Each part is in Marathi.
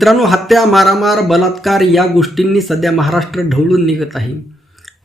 मित्रांनो हत्या मारामार बलात्कार या गोष्टींनी सध्या महाराष्ट्र ढवळून निघत आहे.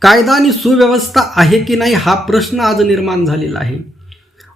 कायदा आणि सुव्यवस्था आहे की नाही हा प्रश्न आज निर्माण झालेला आहे.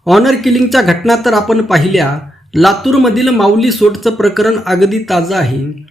ऑनर किलिंगच्या घटना तर आपण पाहिल्या. लातूरमधील माऊली सोटचं प्रकरण अगदी ताजं आहे.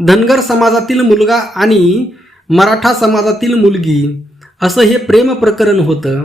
धनगर समाजातील मुलगा आणि मराठा समाजातील मुलगी असं हे प्रेम प्रकरण होतं.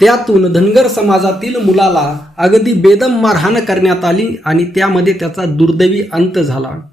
त्यातून धनगर समाजातील मुलाला अगदी बेदम मारहाण करण्यात आली आणि त्यामध्ये त्याचा दुर्दैवी अंत झाला.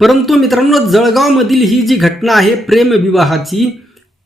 परंतु मित्रांनो जळगावमधील ही जी घटना आहे प्रेमविवाहाची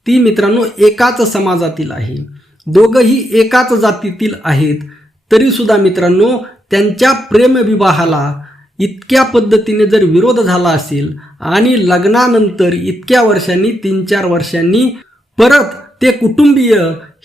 ती मित्रांनो एकाच समाजातील आहे. दोघंही एकाच जातीतील आहेत. तरीसुद्धा मित्रांनो त्यांच्या प्रेमविवाहाला इतक्या पद्धतीने जर विरोध झाला असेल आणि लग्नानंतर इतक्या वर्षांनी तीन चार वर्षांनी परत ते कुटुंबीय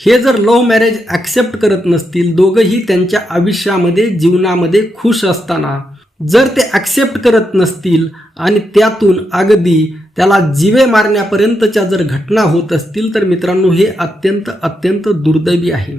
हे जर लव्ह मॅरेज ॲक्सेप्ट करत नसतील दोघंही त्यांच्या आयुष्यामध्ये जीवनामध्ये खुश असताना जर ते ॲक्सेप्ट करत नसतील आणि त्यातून अगदी त्याला जीवे मारण्यापर्यंतच्या जर घटना होत असतील तर मित्रांनो हे अत्यंत अत्यंत दुर्दैवी आहे.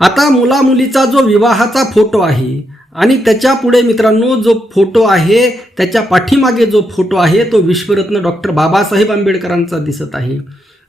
आता मुलामुलीचा जो विवाहाचा फोटो आहे आणि त्याच्या पुढे मित्रांनो जो फोटो आहे त्याच्या पाठीमागे जो फोटो आहे तो विश्वरत्न डॉक्टर बाबासाहेब आंबेडकरांचा दिसत आहे.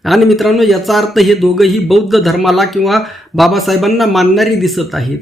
आणि मित्रांनो याचा अर्थ हे दोघंही बौद्ध धर्माला किंवा बाबासाहेबांना मानणारी दिसत आहेत.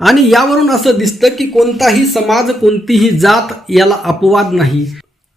आणि यावरून असं दिसतं की कोणताही समाज कोणतीही जात याला अपवाद नाही.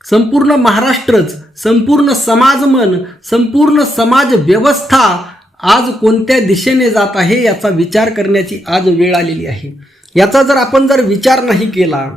संपूर्ण महाराष्ट्रच संपूर्ण समाजमन संपूर्ण समाज व्यवस्था आज कोणत्या दिशेने जात आहे याचा विचार करण्याची आज वेळ आलेली आहे. याचा जर आपण जर विचार नाही केला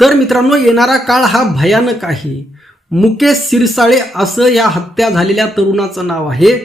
तर मित्रांनो येणारा काळ हा भयानक आहे. मुकेश सिरसाळे असं या हत्या झालेल्या तरुणाचं नाव आहे.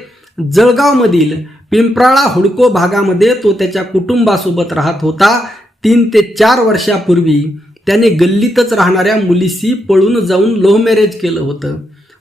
जळगावमधील पिंपराळा हुडको भागामध्ये तो त्याच्या कुटुंबासोबत राहत होता. तीन ते चार वर्षापूर्वी त्याने गल्लीतच राहणाऱ्या मुलीशी पळून जाऊन लव्ह मॅरेज केलं होतं.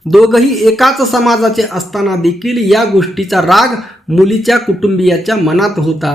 दोघंही एकाच समाजाचे असताना देखील या गोष्टीचा राग मुलीच्या कुटुंबियाच्या मनात होता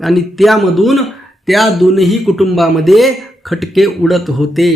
आणि त्यामधून त्या दोनही कुटुंबामध्ये खटके उडत होते.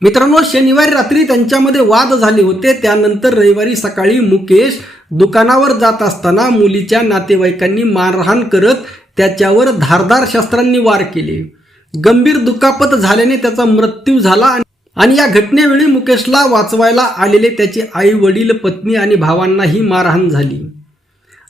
मित्रांनो शनिवारी रात्री त्यांच्यामध्ये वाद झाले होते. त्यानंतर रविवारी सकाळी मुकेश दुकानावर जात असताना मुलीच्या नातेवाईकांनी मारहाण करत त्याच्यावर धारदार शस्त्रांनी वार केले. गंभीर दुखापत झाल्याने त्याचा मृत्यू झाला आणि या घटनेवेळी मुकेशला वाचवायला आलेले त्याचे आई वडील पत्नी आणि भावांनाही मारहाण झाली.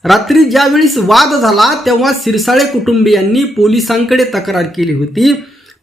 रात्री ज्यावेळीस वाद झाला तेव्हा सिरसाळे कुटुंबियांनी पोलिसांकडे तक्रार केली होती.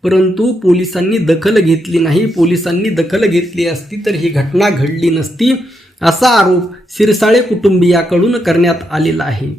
परंतु पोलिसांनी दखल घेतली नाही. पोलिसांनी दखल घेतली असती तर ही घटना घडली नसती. असा आरोप सिरसाळे कुटुंबियाकडून करण्यात आलेला आहे.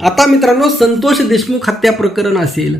आता मित्रांनो संतोष देशमुख हत्या प्रकरण असेल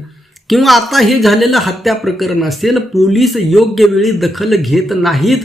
किंवा आता हे झालेलं हत्या प्रकरण असेल पोलीस योग्य वेळी दखल घेत नाहीत.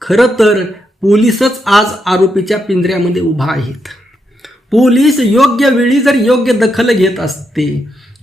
खरं तर पोलीसच आज आरोपीच्या पिंजऱ्यामध्ये उभा आहेत. पोलीस योग्य वेळी जर योग्य दखल घेत असते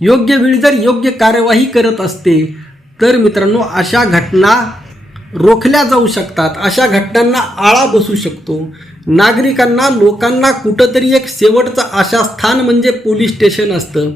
योग्य वेळी जर योग्य कार्यवाही करत असते तर मित्रांनो अशा घटना रोखल्या जाऊ शकतात. अशा घटनांना आळा बसू शकतो. नागरिकांना लोकांना कुठंतरी एक शेवटचं आशास्थान म्हणजे पोलीस स्टेशन असतं.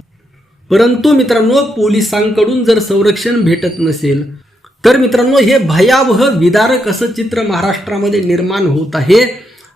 परंतु मित्रांनो पोलिसांकडून जर संरक्षण भेटत नसेल तर मित्रांनो हे भयावह विदारक असं चित्र महाराष्ट्रामध्ये निर्माण होत आहे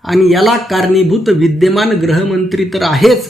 आणि याला कारणीभूत विद्यमान गृहमंत्री तर आहेच.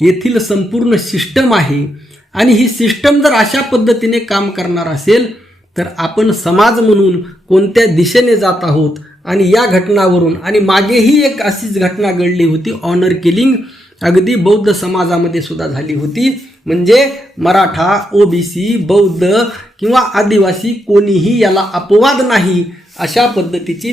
येथील संपूर्ण सिस्टम आहे. आणि ही सिस्टम जर अशा पद्धतीने काम करणार असेल तर आपण समाज म्हणून कोणत्या दिशेने जात आहोत आणि या घटनावरून आणि मागेही एक अशीच घटना घडली होती. ऑनर किलिंग अगदी बौद्ध समाजामध्ये सुद्धा झाली होती. म्हणजे मराठा ओबीसी बौद्ध किंवा आदिवासी कोणीही याला अपवाद नाही अशा पद्धतीची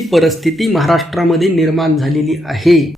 परिस्थिती महाराष्ट्रामध्ये निर्माण झालेली आहे.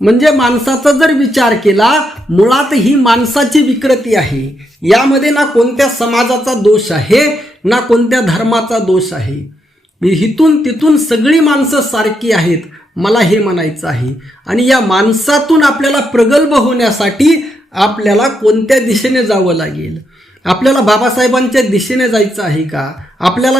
म्हणजे माणसाचा जर विचार केला मुळात ही माणसाची विकृती आहे. यामध्ये ना कोणत्या समाजाचा दोष आहे ना कोणत्या धर्माचा दोष आहे. हिथून तिथून सगळी माणसं सारखी आहेत मला हे म्हणायचं आहे. आणि या माणसातून आपल्याला प्रगल्भ होण्यासाठी आपल्याला कोणत्या दिशेने जावं लागेल? आपल्याला बाबासाहेबांच्या दिशेने जायचं आहे का? आपल्याला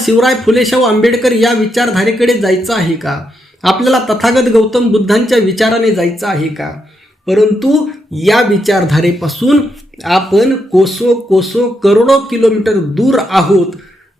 शिवराय फुले शाहू आंबेडकर या विचारधारेकडे जायचं आहे का? आपल्याला तथागत गौतम बुद्धांच्या विचाराने जायचं आहे का? परंतु या विचारधारेपासून आपण कोसो कोसो करोडो किलोमीटर दूर आहोत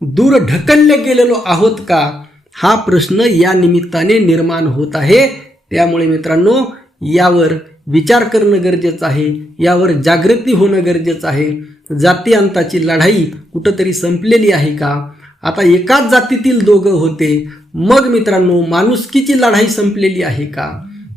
दूर ढकलले गेलेलो आहोत का? हा प्रश्न या निमित्ताने निर्माण होत आहे. त्यामुळे मित्रांनो यावर विचार करणं गरजेचं आहे यावर जागृती होणं गरजेचं आहे. जातीअंताची लढाई कुठंतरी संपलेली आहे का? आता एकाच जातीतील दोघं होते. मग मित्रांनो माणुसकीची लढाई संपलेली आहे का?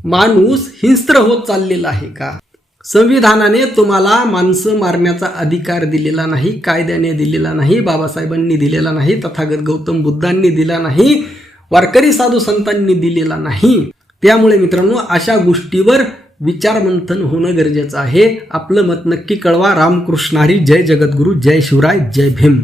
माणूस हिंस्त्र होत चाललेला आहे का? संविधानाने तुम्हाला माणसं मारण्याचा अधिकार दिलेला नाही कायद्याने दिलेला नाही बाबासाहेबांनी दिलेला नाही तथागत गौतम बुद्धांनी दिला नाही वारकरी साधू संतांनी दिलेला नाही. त्यामुळे मित्रांनो अशा गोष्टीवर विचारमंथन होणं गरजेचं आहे. आपलं मत नक्की कळवा. रामकृष्णारी. जय जगद्गुरू. जय शिवराय. जय भीम.